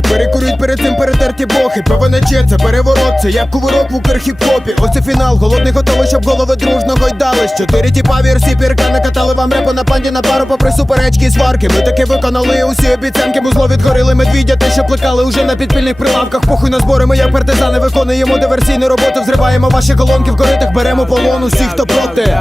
трохи Перекурюють перед цим перетерті бохи. ПВНЧ це переворот, це як кувирок в укрхіп-хопі Ось і фінал, голодний готовий, щоб голови дружно гойдались Чотири тіпа вірсі пірка накатали вам репу на панді на пару попри суперечки і сварки. Ми таки виконали усі обіцянки, музло відгорили медвідя Те, що плекали уже на підпільних прилавках. Похуй на збори, ми як партизани виконуємо диверсійну роботу. Взриваємо ваші колонки в коритах, беремо полон усіх, хто проти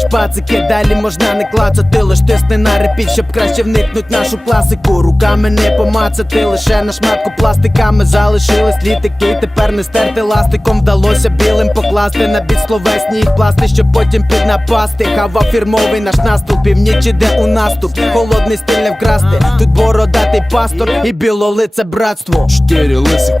Типу пацики, далі можна не клацати Лиш тисни на репіт, щоб краще вникнуть нашу класику. Руками не помацати, лише на шматку пластиками залишились літики. Тепер не стерти ластиком вдалося білим покласти На біт словесні їх пласти, щоб потім піднапасти Хава фірмовий наш наступ, північ іде у наступ. Холодний стиль не вкрасти, тут бородатий пастор і білолице братство. Чотири лисих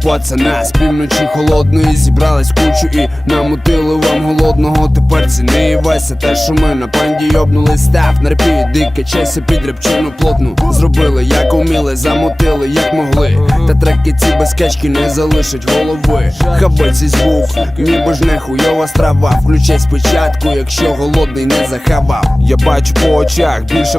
пацана з півночі холодної зібрались кучу і намутили вам голодного. Тепер ціни Вася те, що ми на панді йобнули став на репі, дике чеся під репчину плотну. Зробили, як уміли, замутили, як могли. Та треки ці без качки не залишать голови. Хабець і звук, ніби ж не хуйова страва. Включай спочатку, якщо голодний не захавав. Я бачу по очах, більше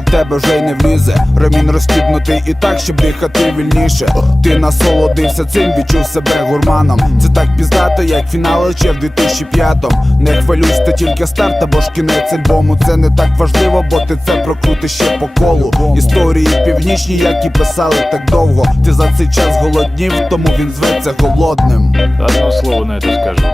в тебе вже й не влізе. Ремін розстібнутий і так, щоб дихати вільніше. Ти насолодився цим, відчув себе гурманом. Це так піздато, як фінал ще в 2005-м Не хвилюйся, це тільки старт або ж кінець альбому. Це не так важливо, бо ти це прокрутиш ще по колу. Історії північні, які писали так довго. Ти за цей час голоднів, тому він зветься голодним. Одно слово на это скажу.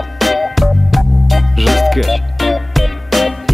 Жесткач.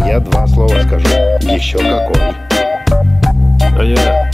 Я два слова скажу. Еще какой. А я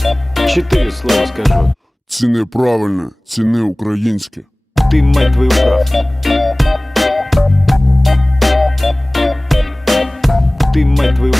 четыре слова скажу. Це неправильно, це не українське. Ты, мать твою, прав.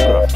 Юра.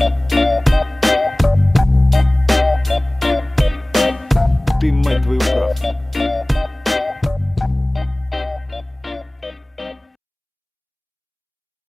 Ти мать твою прав.